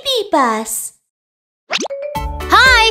BabyBus. Hi!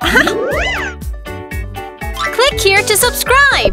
Click here to subscribe.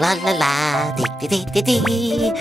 La la la, dee dee dee dee dee.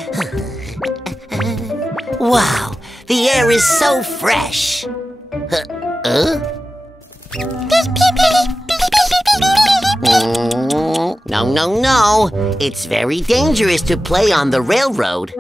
Wow, the air is so fresh. Huh? huh? No, no, no. It's very dangerous to play on the railroad.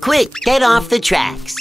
Quick, get off the tracks.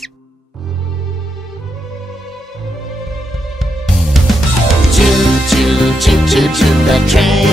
Choo choo choo choo choo, the train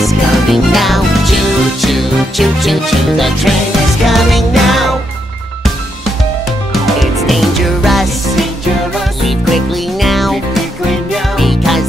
is coming now. Choo choo choo choo choo, the train is coming now.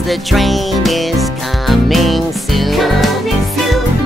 The train is coming soon.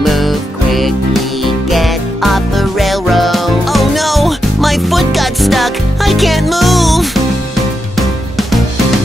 Move quickly, get off the railroad. Oh no! My foot got stuck! I can't move!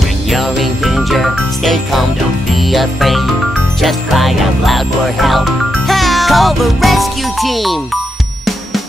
When you're in danger, stay calm, don't be afraid. Just cry out loud for help. Help! Call the rescue team!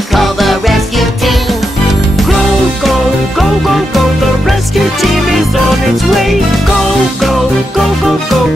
Call the rescue team! Go, go, go, go, go, the rescue team is on its way. Go, go, go, go, go,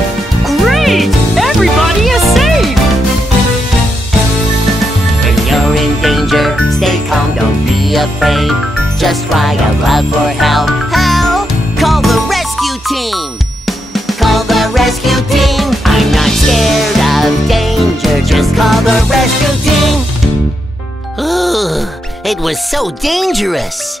was so dangerous!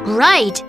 Right.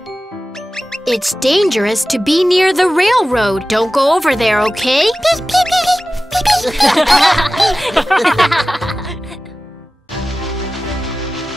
It's dangerous to be near the railroad. Don't go over there, okay?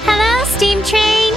Hello, steam train.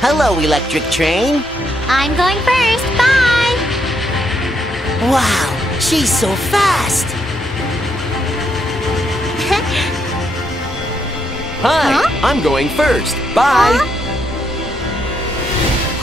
Hello, electric train! I'm going first. Bye. Wow, she's so fast! Hi, I'm going first. Bye.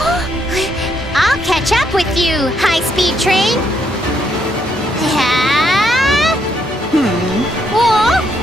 I'll catch up with you, high-speed train. Yeah. Hmm? Whoa.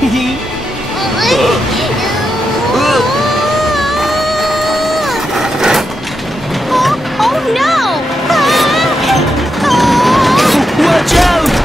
oh, oh no! Watch out!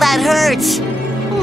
That hurts!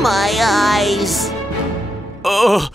My eyes! Oh,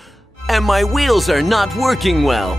and my wheels are not working well.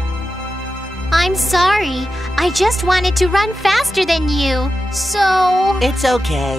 I'm sorry. I just wanted to run faster than you. So. It's okay.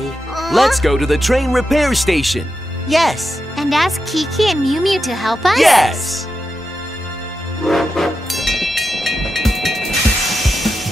Let's go to the train repair station. Yes. And ask Kiki and Miumiu to help us? Yes!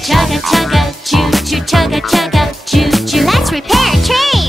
Chugga chugga, choo choo chugga chugga, choo choo. Let's repair a Choo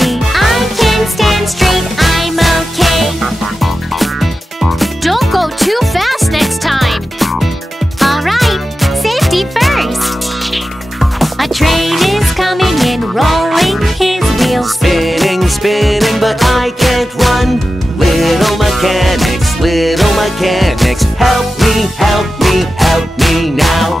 help me, help me, now.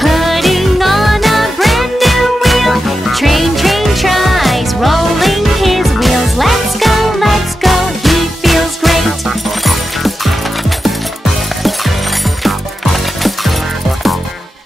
Putting on a brand new wheel. Train, train tries, rolling his wheels. Let's go, let's go, he feels great.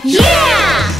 Yeah!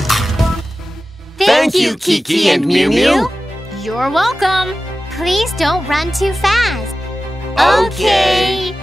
Thank you, Kiki and Miumiu. You're welcome. Please don't run too fast. Okay.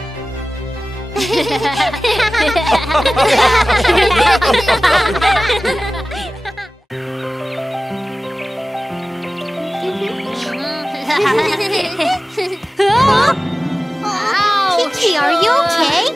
Kiki, are you okay?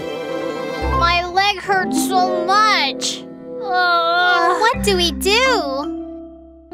My leg hurts so much. what do we do?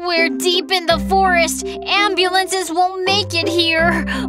We're deep in the forest. Ambulances won't make it here.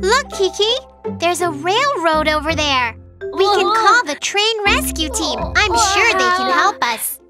Look, Kiki. There's a railroad over there. We can uh-huh. call the train rescue team. I'm sure they can uh-huh. help us.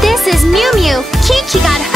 This is Miumiu. Kiki got hurt.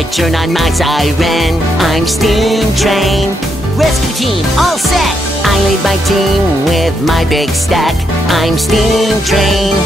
I turn on my siren. I'm Steam Train. Rescue team, all set. I lead my team with my big stack. I'm Steam Train.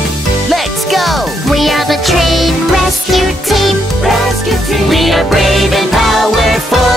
Let's go. We are the train rescue team. Rescue team. We are brave and powerful.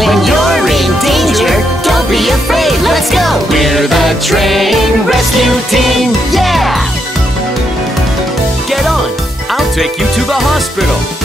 When you're in danger, don't be afraid. Let's go. We're the train rescue team. Yeah. Get on, I'll take you to the hospital.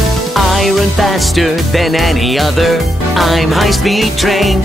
I run faster than any other. I'm high speed train.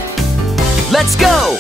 Let's go!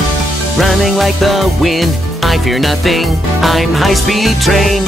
Running like the wind, I fear nothing. I'm high speed train.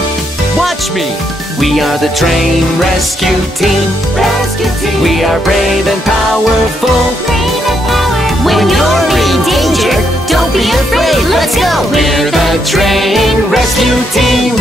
Watch me! We are the train rescue team. Rescue team. We are brave and powerful. Brave and powerful. When you're in danger, don't be afraid. Let's go. We're the train rescue team.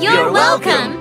You're, You're welcome.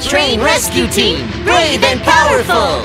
Train rescue team. Brave and powerful.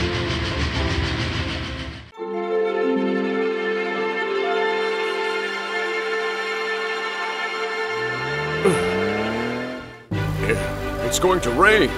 It's going to rain.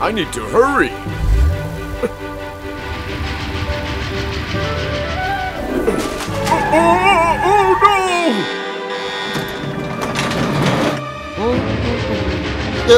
I need to hurry. oh, oh, Oh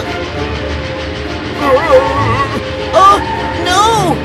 no!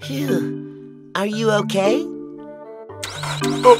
Phew. Are you okay? Oh,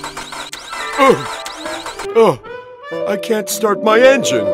oh, oh, I can't start my engine.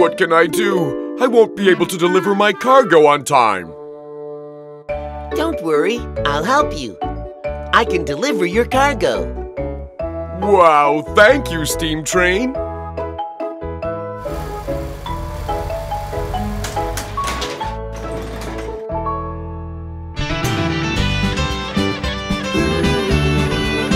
What can I do? I won't be able to deliver my cargo on time. Don't worry, I'll help you. I can deliver your cargo. Wow, thank you, Steam Train.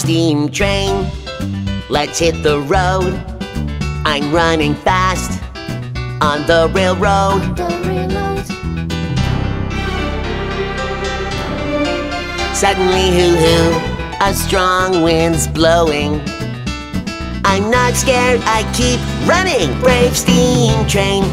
Steam train. Let's hit the road. I'm running fast on the railroad. Suddenly, hoo hoo, a strong wind's blowing. I'm not scared, I keep running, brave steam train.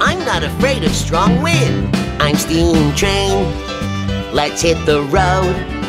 I'm not afraid of strong wind. I'm steam train. Let's hit the road.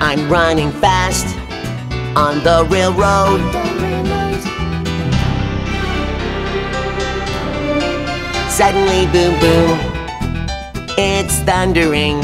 I'm running fast on the railroad. Suddenly, boom, boom, it's thundering.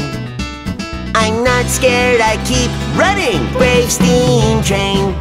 I'm not scared, I keep running, brave steam train.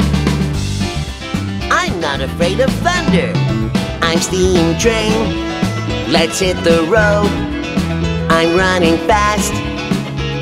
I'm not afraid of thunder. I'm steam train. Let's hit the road. I'm running fast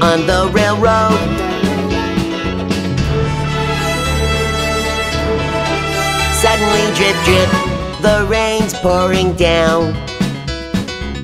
on the railroad. Suddenly, drip, drip, the rain's pouring down.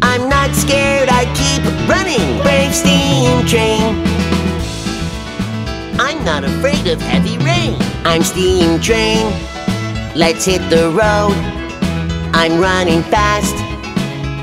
I'm not scared, I keep running, brave steam train. I'm not afraid of heavy rain. I'm steam train. Let's hit the road. I'm running fast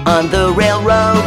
on the railroad.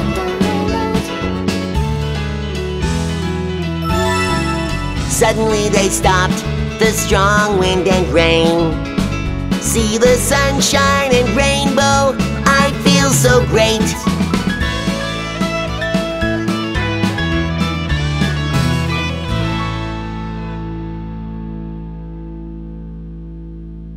Suddenly they stopped the strong wind and rain. See the sunshine and rainbow, I feel so great.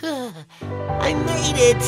I made it!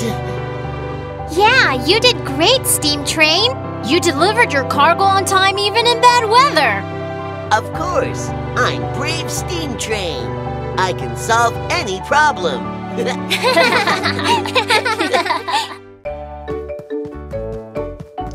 Yeah, you did great, Steam Train. You delivered your cargo on time even in bad weather. Of course, I'm Brave Steam Train. I can solve any problem.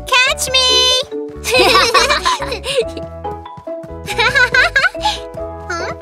Catch me! huh?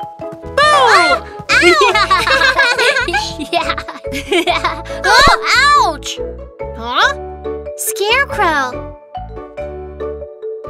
Boom! Oh, yeah. Oh, oh, ouch! Huh? Scarecrow!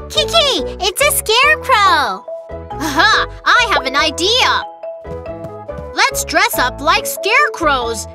Kiki, it's a scarecrow! Aha! I have an idea. Let's dress up like scarecrows.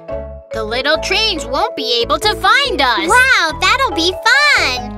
The little trains won't be able to find us. Wow, that'll be fun!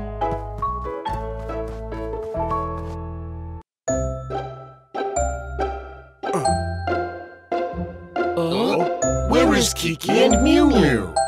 Where is Kiki and Miumiu?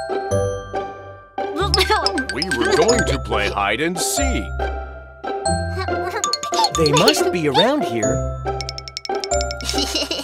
We were going to play hide and seek. They must be around here.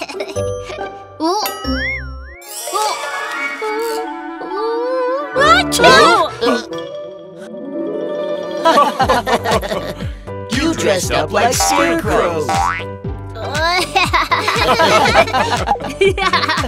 dressed up like scarecrows.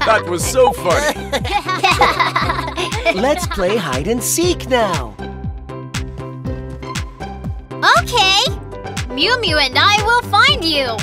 That was so funny. Let's play hide and seek now. okay. Miumiu and I will find you.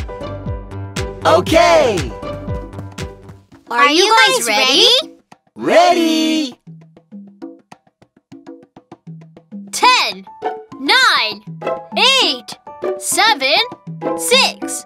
Okay, Are, you guys ready? ready. Seven, six,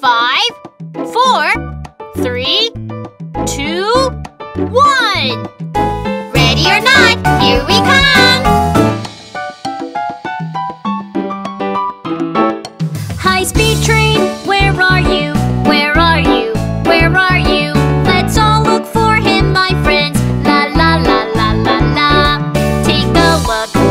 five, four, three, two, one. Ready or not, here we come!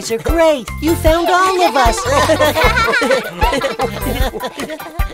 Great, you found all of us.